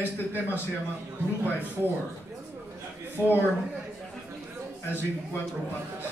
Este tema se llama Blue by Four. Four as in cuatro patas.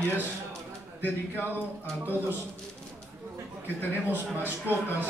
Y es dedicado a todos que tenemos mascotas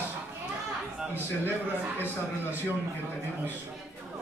y celebra esa relación que tenemos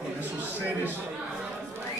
con esos seres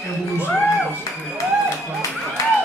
evolucionados de, de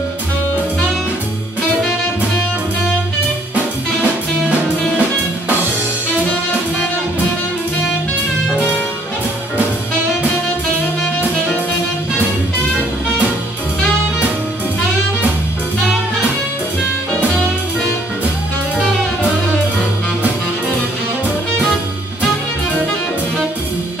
Thank you.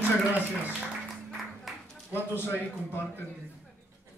Muchas gracias. ¿Cuántos ahí comparten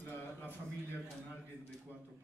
la, familia con alguien de cuatro?